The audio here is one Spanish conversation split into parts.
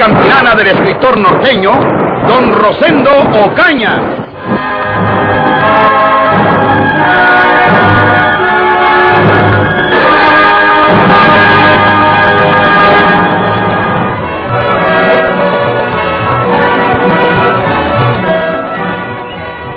campilana del escritor norteño, Don Rosendo Ocaña.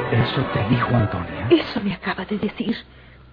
¿Eso te dijo Antonia? Eso me acaba de decir.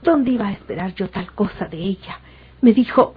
¿Dónde iba a esperar yo tal cosa de ella? Me dijo,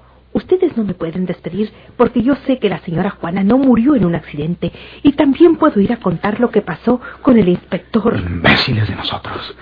pueden despedir porque yo sé que la señora Juana no murió en un accidente y también puedo ir a contar lo que pasó con el inspector. Imbéciles de nosotros.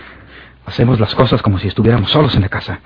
Hacemos las cosas como si estuviéramos solos en la casa.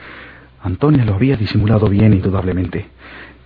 Antonia lo había disimulado bien, indudablemente.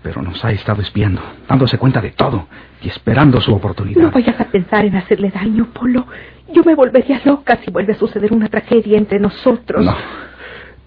Pero nos ha estado espiando, dándose cuenta de todo y esperando su oportunidad. No vayas a pensar en hacerle daño, Polo. Yo me volvería loca si vuelve a suceder una tragedia entre nosotros. No.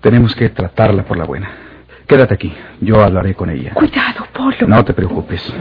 Tenemos que tratarla por la buena. Quédate aquí. Yo hablaré con ella. Cuidado, Polo. No te preocupes.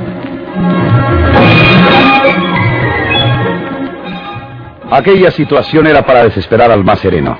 Aquella situación era para desesperar al más sereno.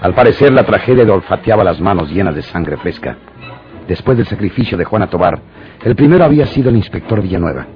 Al parecer, la tragedia le olfateaba las manos llenas de sangre fresca. Después del sacrificio de Juana Tobar, el primero había sido el inspector Villanueva.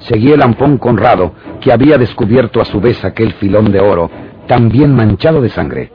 Seguía el ampón Conrado, que había descubierto a su vez aquel filón de oro, también manchado de sangre.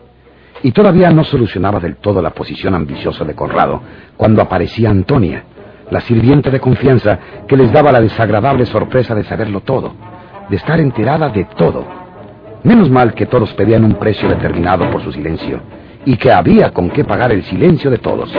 Y todavía no solucionaba del todo la posición ambiciosa de Conrado, cuando aparecía Antonia, la sirvienta de confianza que les daba la desagradable sorpresa de saberlo todo, de estar enterada de todo. Menos mal que todos pedían un precio determinado por su silencio, y que había con qué pagar el silencio de todos.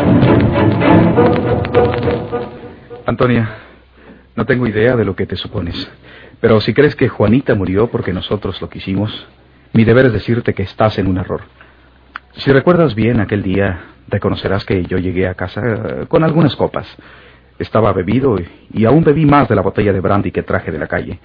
Antonia, no tengo idea de lo que te supones. Pero si crees que Juanita murió porque nosotros lo quisimos, mi deber es decirte que estás en un error. Si recuerdas bien aquel día, reconocerás que yo llegué a casa eh, con algunas copas. Estaba bebido y, aún bebí más de la botella de brandy que traje de la calle.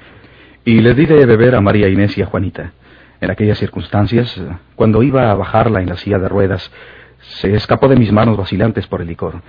Y les di de beber a María Inés y a Juanita. En aquellas circunstancias, eh, cuando iba a bajarla en la silla de ruedas, se escapó de mis manos vacilantes por el licor.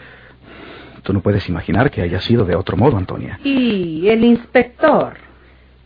Tú no puedes imaginar que haya sido de otro modo, Antonia. ¿Y el inspector?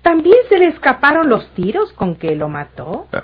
¿También se le escaparon los tiros con que lo mató? Eh,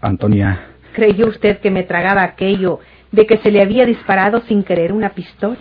Antonia, ¿Creyó usted que me tragaba aquello de que se le había disparado sin querer una pistola?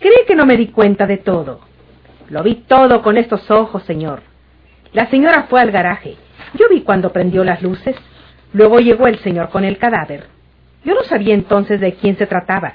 ¿Cree que no me di cuenta de todo? Lo vi todo con estos ojos, señor. La señora fue al garaje. Yo vi cuando prendió las luces. Luego llegó el señor con el cadáver. Yo no sabía entonces de quién se trataba.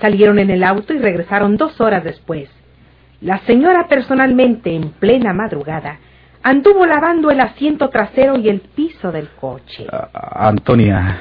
Salieron en el auto y regresaron dos horas después. La señora personalmente, en plena madrugada, anduvo lavando el asiento trasero y el piso del coche. a- Antonia,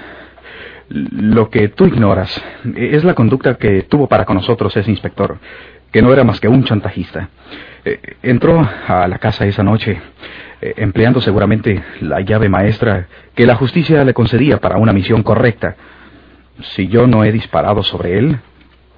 lo que tú ignoras es la conducta que tuvo para con nosotros ese inspector, que no era más que un chantajista. Eh, entró a la casa esa noche, eh, empleando seguramente la llave maestra que la justicia le concedía para una misión correcta. Si yo no he disparado sobre él,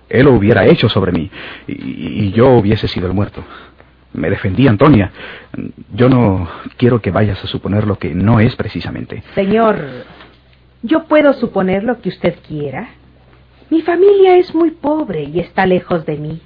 él lo hubiera hecho sobre mí, y yo hubiese sido el muerto. Me defendí, Antonia. Yo no quiero que vayas a suponer lo que no es precisamente. Señor, yo puedo suponer lo que usted quiera. Mi familia es muy pobre y está lejos de mí.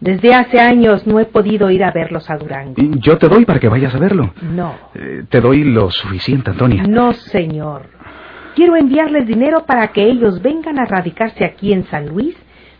Desde hace años no he podido ir a verlos a Durango. Yo te doy para que vayas a verlo. No, Eh, te doy lo suficiente, Antonia. no, señor. Quiero enviarles dinero para que ellos vengan a radicarse aquí en San Luis,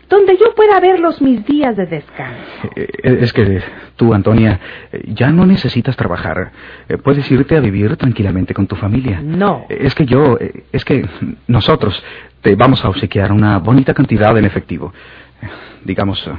donde yo pueda verlos mis días de descanso. Eh, Es que tú, Antonia, eh, ya no necesitas trabajar. Eh, Puedes irte a vivir tranquilamente con tu familia. No. Eh, Es que yo, eh, es que nosotros te vamos a obsequiar una bonita cantidad en efectivo. Eh, Digamos, eh,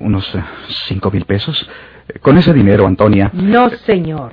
unos eh, cinco mil pesos. Eh, Con ese dinero, Antonia. No, señor.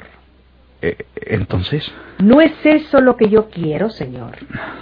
eh, Entonces, No es eso lo que yo quiero, señor.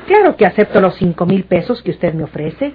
Claro que acepto los cinco mil pesos que usted me ofrece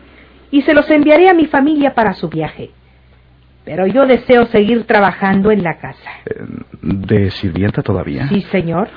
y se los enviaré a mi familia para su viaje. Pero yo deseo seguir trabajando en la casa. eh, ¿de sirvienta todavía? Sí, señor.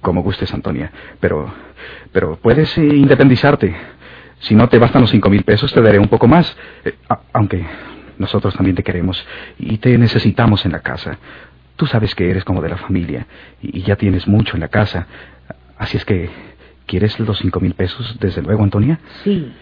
Como gustes, Antonia. Pero, pero puedes eh, independizarte. Si no te bastan los cinco mil pesos, te daré un poco más. Eh, a- aunque nosotros también te queremos y te necesitamos en la casa. Tú sabes que eres como de la familia y ya tienes mucho en la casa. Así es que, ¿quieres los cinco mil pesos desde luego, Antonia? Sí,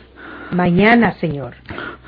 mañana, señor,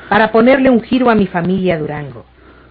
para ponerle un giro a mi familia Durango.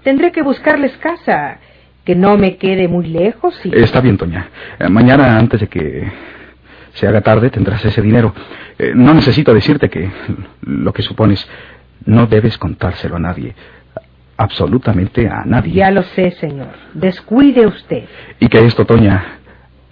Tendré que buscarles casa, que no me quede muy lejos y... Está bien, Toña. Eh, Mañana, antes de que se haga tarde, tendrás ese dinero. Eh, No necesito decirte que lo que supones no debes contárselo a nadie. Absolutamente a nadie. Ya lo sé, señor. Descuide usted. Y que esto, Toña,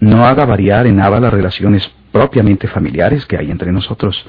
no haga variar en nada las relaciones propiamente familiares que hay entre nosotros.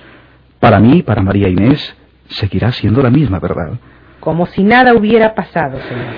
Para mí y para María Inés seguirá siendo la misma, ¿verdad? Como si nada hubiera pasado, señor.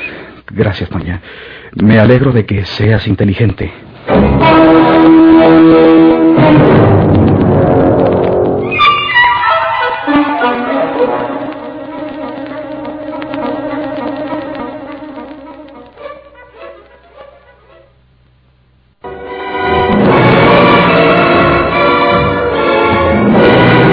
Gracias, Toña. Me alegro de que seas inteligente.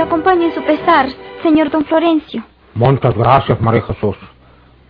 Lo acompaño en su pesar, señor don Florencio. Muchas gracias, María Jesús.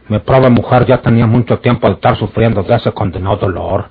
Mi pobre mujer ya tenía mucho tiempo de estar sufriendo de ese condenado dolor.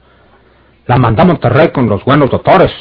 La mandamos a Monterrey con los buenos doctores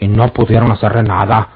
y no pudieron hacerle nada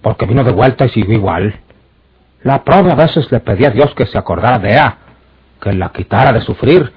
porque vino de vuelta y siguió igual. La pobre a veces le pedía a Dios que se acordara de ella, que la quitara de sufrir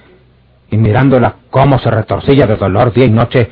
y mirándola cómo se retorcilla de dolor día y noche,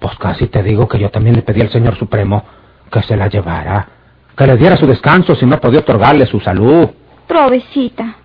pues casi te digo que yo también le pedí al Señor Supremo que se la llevara, que le diera su descanso si no podía otorgarle su salud. Provecita.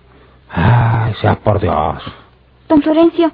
Ay, sea por Dios. Don Florencio,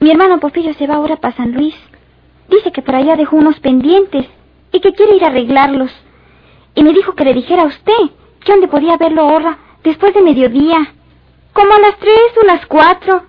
mi hermano Porfirio se va ahora para San Luis. Dice que por allá dejó unos pendientes y que quiere ir a arreglarlos. Y me dijo que le dijera a usted que donde podía verlo ahora después de mediodía. Como a las tres o las cuatro.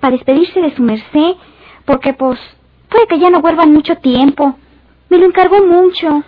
Para despedirse de su merced. Porque pues puede que ya no vuelvan mucho tiempo. Me lo encargó mucho.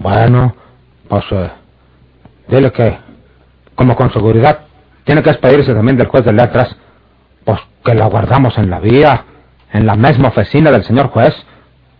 Bueno, pues eh, dile que, como con seguridad, tiene que despedirse también del juez de letras, pues que lo aguardamos en la vía, en la misma oficina del señor juez.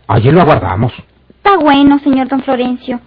Allí lo aguardamos. Está bueno, señor don Florencio.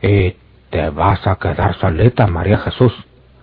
Y te vas a quedar solita, María Jesús.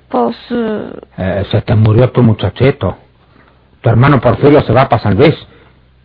Pues... eh, Eh, se te murió tu muchachito. Tu hermano Porfirio se va para San Luis.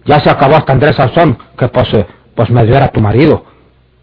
Ya se acabó hasta Andrés Sauzón, que pues, eh, pues me dio era tu marido.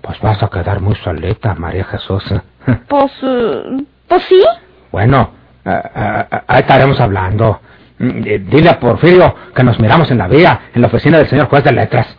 Pues vas a quedar muy solita, María Jesús. pues... eh, pues sí. Bueno, eh, eh, ahí estaremos hablando. Mm, Dile a Porfirio que nos miramos en la vía, en la oficina del señor juez de letras.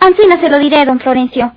Ancina se lo diré, don Florencio.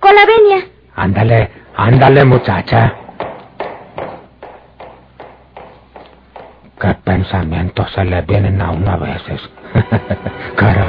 Con la venia. Ándale, ándale, muchacha. Qué pensamientos se le vienen a uno a veces. Caramba.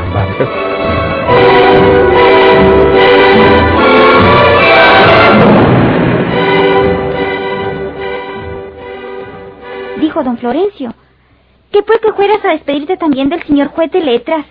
Don Florencio. Que pues que fueras a despedirte también del señor juez de letras.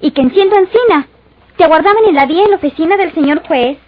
Y que enciendo Ancina. Te aguardaban en la vía en la oficina del señor juez.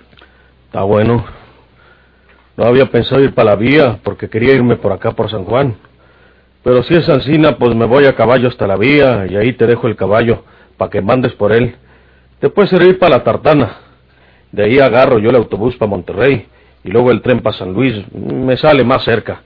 Está bueno. No había pensado ir para la vía porque quería irme por acá por San Juan. Pero si es Ancina, pues me voy a caballo hasta la vía y ahí te dejo el caballo para que mandes por él. Te puede servir para la tartana. De ahí agarro yo el autobús para Monterrey y luego el tren para San Luis. Me sale más cerca.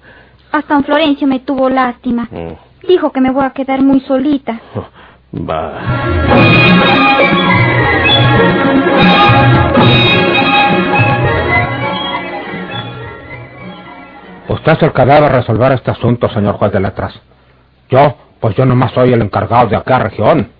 Hasta don Florencio me tuvo lástima. Mm. Dijo que me voy a quedar muy solita. Va. Usted es el que debe resolver este asunto, señor juez de letras. Yo, pues yo nomás soy el encargado de acá región.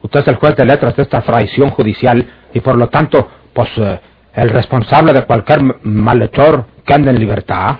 Usted es el juez de letras de esta traición judicial y por lo tanto, pues eh, el responsable de cualquier malhechor que ande en libertad.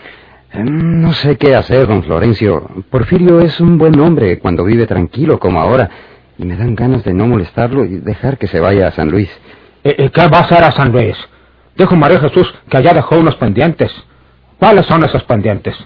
Mm, No sé qué hacer, don Florencio. Porfirio es un buen hombre cuando vive tranquilo como ahora. Y me dan ganas de no molestarlo y dejar que se vaya a San Luis. ¿Y, y qué va a hacer a San Luis? Dijo María Jesús que allá dejó unos pendientes. ¿Cuáles son esos pendientes?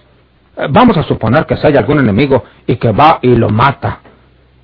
Eh, Vamos a suponer que se haya algún enemigo y que va y lo mata.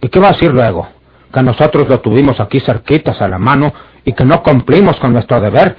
¿Y qué va a decir luego? Que nosotros lo tuvimos aquí cerquitas a la mano y que no cumplimos con nuestro deber.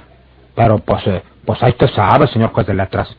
Pero pues, eh, pues ahí usted sabe, señor juez de letras.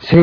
Sí.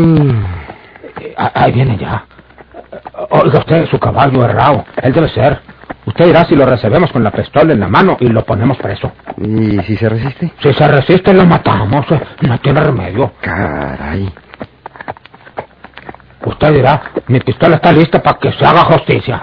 Eh, ah, Ahí viene ya. Eh, Oiga usted, su caballo errado. Él debe ser. Usted dirá si lo recibimos con la pistola en la mano y lo ponemos preso. ¿Y si se resiste? Si se resiste, lo matamos. eh. No tiene remedio. Caray. Usted dirá, mi pistola está lista para que se haga justicia.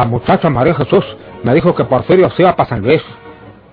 La muchacha María Jesús me dijo que Porfirio se iba para San Luis.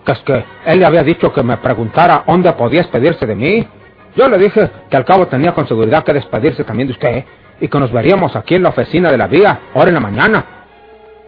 Que es que él le había dicho que me preguntara dónde podía despedirse de mí. Yo le dije que al cabo tenía con seguridad que despedirse también de usted y que nos veríamos aquí en la oficina de la vía, ahora en la mañana.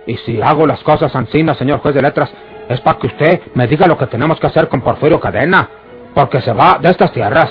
Y si hago las cosas ancinas, señor juez de letras, es para que usted me diga lo que tenemos que hacer con Porfirio Cadena, porque se va de estas tierras.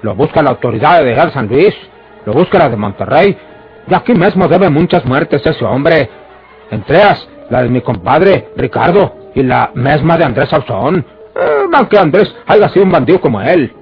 Lo busca la autoridad de San Luis, lo busca la de Monterrey, y aquí mismo debe muchas muertes ese hombre. Entre ellas, la de mi compadre, Ricardo, y la misma de Andrés Sauzón. Eh, aunque Andrés haya sido un bandido como él.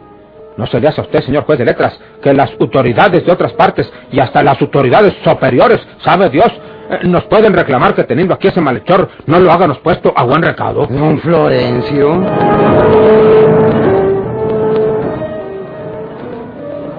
¿No se le hace a usted, señor juez de letras, que las autoridades de otras partes y hasta las autoridades superiores, sabe Dios, eh, nos pueden reclamar que teniendo aquí ese malhechor no lo háganos puesto a buen recado? Don Florencio.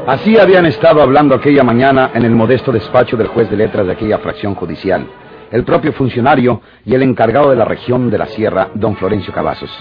Así habían estado hablando aquella mañana en el modesto despacho del juez de letras de aquella fracción judicial, el propio funcionario y el encargado de la región de la sierra, don Florencio Cavazos.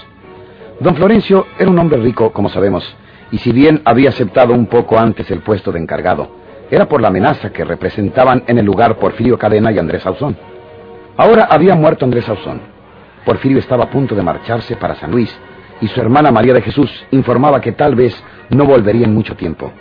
Don Florencio era un hombre rico, como sabemos, y si bien había aceptado un poco antes el puesto de encargado, era por la amenaza que representaban en el lugar Porfirio Cadena y Andrés Sauzón. Ahora había muerto Andrés Sauzón. Porfirio estaba a punto de marcharse para San Luis, y su hermana María de Jesús informaba que tal vez no volvería en mucho tiempo.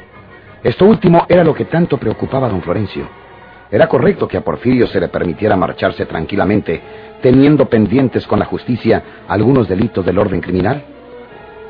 Esto último era lo que tanto preocupaba a don Florencio. ¿Era correcto que a Porfirio se le permitiera marcharse tranquilamente, teniendo pendientes con la justicia algunos delitos del orden criminal?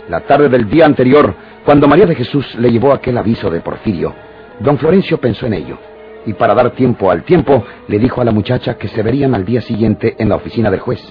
La tarde del día anterior, cuando María de Jesús le llevó aquel aviso de Porfirio, don Florencio pensó en ello, y para dar tiempo al tiempo, le dijo a la muchacha que se verían al día siguiente en la oficina del juez.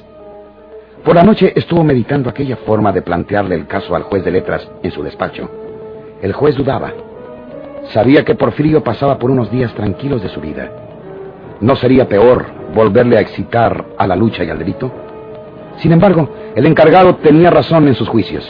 Por la noche estuvo meditando aquella forma de plantearle el caso al juez de letras en su despacho. El juez dudaba. Sabía que Porfirio pasaba por unos días tranquilos de su vida. ¿No sería peor volverle a excitar a la lucha y al delito? Sin embargo, el encargado tenía razón en sus juicios.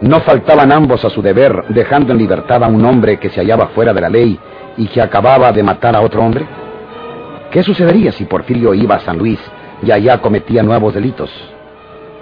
No faltaban ambos a su deber, dejando en libertad a un hombre que se hallaba fuera de la ley y que acababa de matar a otro hombre. ¿Qué sucedería si Porfirio iba a San Luis y allá cometía nuevos delitos?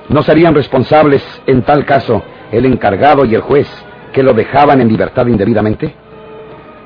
¿No serían responsables, en tal caso, el encargado y el juez que lo dejaban en libertad indebidamente?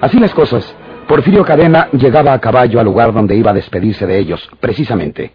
Así las cosas, Porfirio Cadena llegaba a caballo al lugar donde iba a despedirse de ellos, precisamente.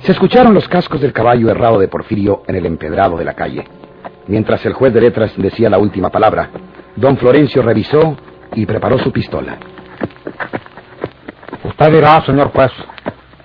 Se escucharon los cascos del caballo errado de Porfirio en el empedrado de la calle. Mientras el juez de letras decía la última palabra, don Florencio revisó y preparó su pistola. Usted dirá, señor juez,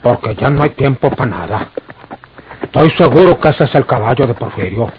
porque ya no hay tiempo para nada. Estoy seguro que ese es el caballo de Porfirio.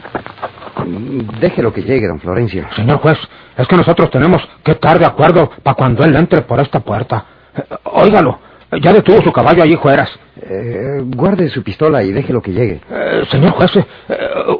Déjelo que llegue, don Florencio. Señor juez, es que nosotros tenemos que estar de acuerdo para cuando él entre por esta puerta. Eh, óigalo, ya detuvo su caballo allí fueras. Eh, guarde su pistola y déjelo que llegue. Eh, señor juez, eh,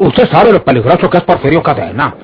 usted sabe lo peligroso que es Porfirio Cadena.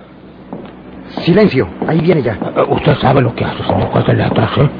Silencio, ahí viene ya. Eh, usted sabe lo que hace, señor juez de letras, ¿eh?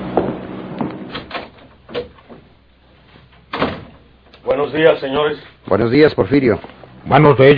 Buenos días, señores. Buenos días, Porfirio. Manos de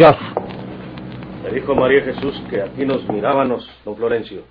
dijo María Jesús que aquí nos mirábamos, don Florencio.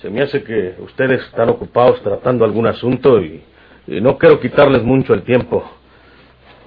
Se me hace que ustedes están ocupados tratando algún asunto y, y no quiero quitarles mucho el tiempo.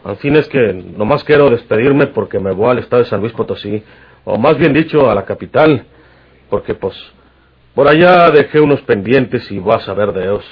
Al fin es que nomás quiero despedirme porque me voy al estado de San Luis Potosí, o más bien dicho, a la capital, porque pues por allá dejé unos pendientes y voy a saber de ellos.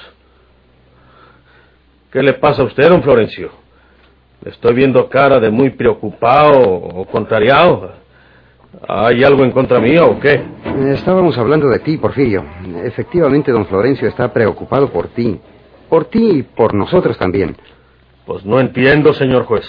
¿Qué le pasa a usted, don Florencio? Le estoy viendo cara de muy preocupado o contrariado. ¿Hay algo en contra mía o qué? Estábamos hablando de ti, Porfirio. Efectivamente, don Florencio está preocupado por ti. Por ti y por nosotros también. Pues no entiendo, señor juez.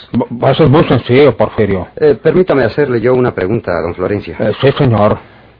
Eso es muy sencillo, Porfirio. Eh, permítame hacerle yo una pregunta a don Florencio. Eh, sí, señor.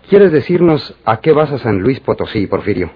¿Quieres decirnos a qué vas a San Luis Potosí, Porfirio?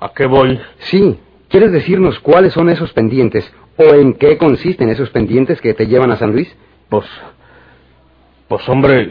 ¿A qué voy? Sí. ¿Quieres decirnos cuáles son esos pendientes o en qué consisten esos pendientes que te llevan a San Luis? Pues. Pues hombre...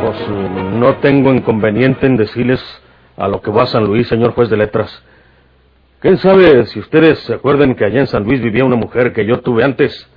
Pues no tengo inconveniente en decirles a lo que va San Luis, señor juez de letras. ¿Quién sabe si ustedes se acuerdan que allá en San Luis vivía una mujer que yo tuve antes?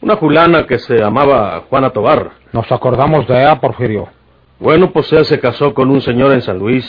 Una fulana que se llamaba Juana Tobar. Nos acordamos de ella, Porfirio. Bueno, pues ella se casó con un señor en San Luis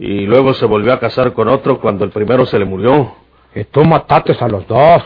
y luego se volvió a casar con otro cuando el primero se le murió. Y tú mataste a los dos,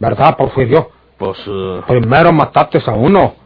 ¿verdad, Porfirio? Pues... eh, Primero mataste a uno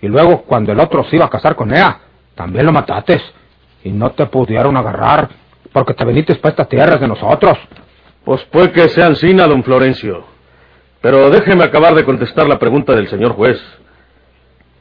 y luego cuando el otro se iba a casar con ella, también lo mataste. Y no te pudieron agarrar porque te viniste para estas tierras de nosotros. Pues puede que sea Ancina, don Florencio. Pero déjeme acabar de contestar la pregunta del señor juez.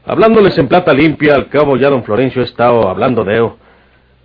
Hablándoles en plata limpia, al cabo ya don Florencio ha estado hablando de él.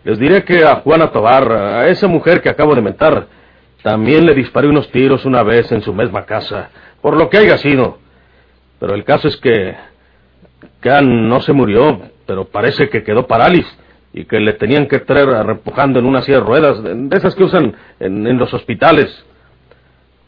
Les diré que a Juana Tobar, a esa mujer que acabo de mentar, también le disparé unos tiros una vez en su misma casa, por lo que haya sido. Pero el caso es que... que no se murió, pero parece que quedó parálisis y que le tenían que traer empujando en una silla de ruedas, de esas que usan en, en los hospitales.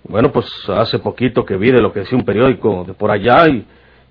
Bueno, pues hace poquito que vi de lo que decía un periódico de por allá y,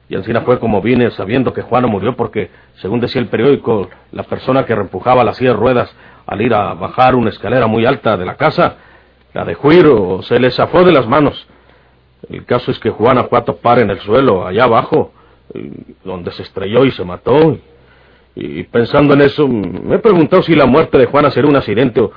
y encima fue como vine sabiendo que Juana murió porque, según decía el periódico, la persona que reempujaba la silla de ruedas al ir a bajar una escalera muy alta de la casa, la dejó ir o se le zafó de las manos. El caso es que Juana fue a topar en el suelo, allá abajo, y- donde se estrelló y se mató. Y, y pensando en eso, me he preguntado si la muerte de Juana sería un accidente o,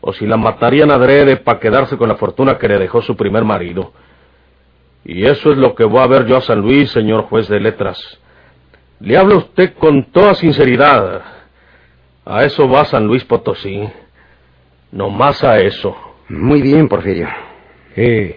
o si la matarían adrede para quedarse con la fortuna que le dejó su primer marido. Y eso es lo que voy a ver yo a San Luis, señor juez de letras. Le habla usted con toda sinceridad. A eso va San Luis Potosí. No más a eso. Muy bien, Porfirio. Y,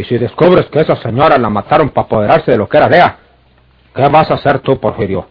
y si descubres que esa señora la mataron para apoderarse de lo que era de ella, ¿qué vas a hacer tú, Porfirio?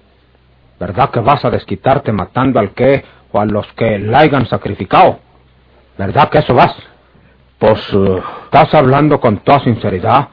¿Verdad que vas a desquitarte matando al que o a los que la hayan sacrificado? ¿Verdad que eso vas? Pues, eh, Estás hablando con toda sinceridad.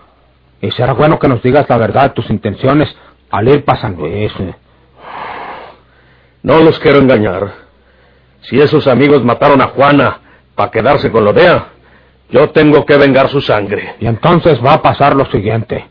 Y será bueno que nos digas la verdad tus intenciones al ir para San Luis. eh. no los quiero engañar. Si esos amigos mataron a Juana para quedarse con lo de ella, yo tengo que vengar su sangre. Y entonces va a pasar lo siguiente.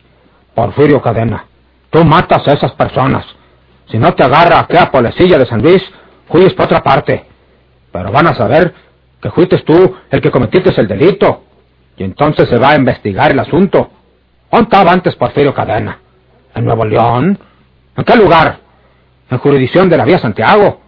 Porfirio Cadena, tú matas a esas personas. Si no te agarra aquella policía de San Luis, huyes por otra parte. Pero van a saber que fuiste tú el que cometiste el delito. Y entonces se va a investigar el asunto. ¿Dónde estaba antes Porfirio Cadena? ¿En Nuevo León? ¿En qué lugar? En jurisdicción de la Vía Santiago,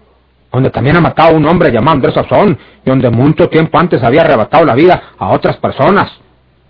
donde también ha matado a un hombre llamado Andrés Sazón y donde mucho tiempo antes había arrebatado la vida a otras personas.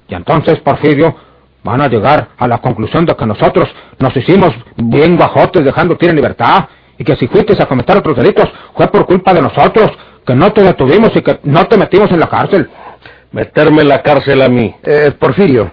Y entonces, Porfirio, van a llegar a la conclusión de que nosotros nos hicimos bien guajotes dejándote en libertad y que si fuiste a cometer otros delitos fue por culpa de nosotros, que no te detuvimos y que no te metimos en la cárcel. Meterme en la cárcel a mí. Eh, Porfirio,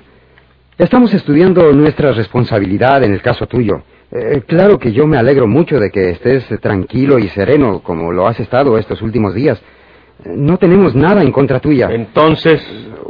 estamos estudiando nuestra responsabilidad en el caso tuyo. Eh, claro que yo me alegro mucho de que estés tranquilo y sereno como lo has estado estos últimos días. No tenemos nada en contra tuya. Entonces,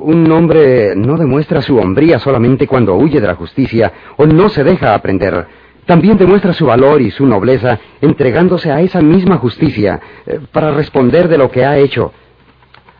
Un hombre no demuestra su hombría solamente cuando huye de la justicia o no se deja aprender. También demuestra su valor y su nobleza entregándose a esa misma justicia eh, para responder de lo que ha hecho.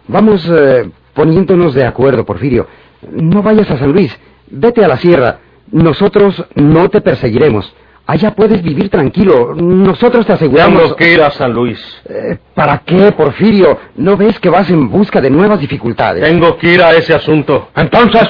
Vamos eh, poniéndonos de acuerdo, Porfirio. No vayas a San Luis. Vete a la sierra. Nosotros no te perseguiremos. Allá puedes vivir tranquilo. Nosotros te aseguramos... tengo que ir a San Luis. Eh, ¿Para qué, Porfirio? ¿No ves que vas en busca de nuevas dificultades? Tengo que ir a ese asunto. Entonces,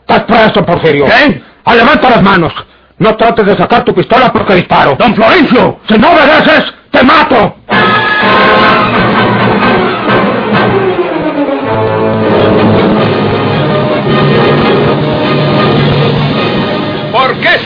estás preso, Porfirio. ¿Qué? Ah, levanta las manos. No trates de sacar tu pistola porque disparo. ¡Don Florencio! Si no obedeces, te mato.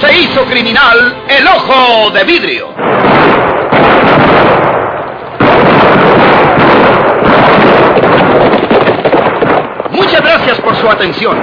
Se hizo criminal el ojo de vidrio? Muchas gracias por su atención.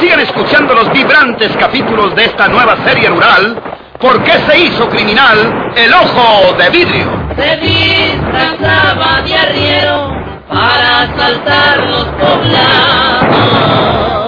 Sigan escuchando los vibrantes capítulos de esta nueva serie rural. ¿Por qué se hizo criminal el ojo de vidrio? se disfrazaba de arriero para asaltar los poblados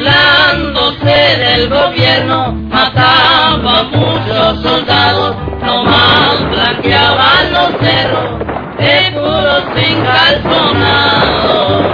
burlándose del gobierno, mataba a muchos soldados, nomás blanqueaban los cerros, de puros encalzonados.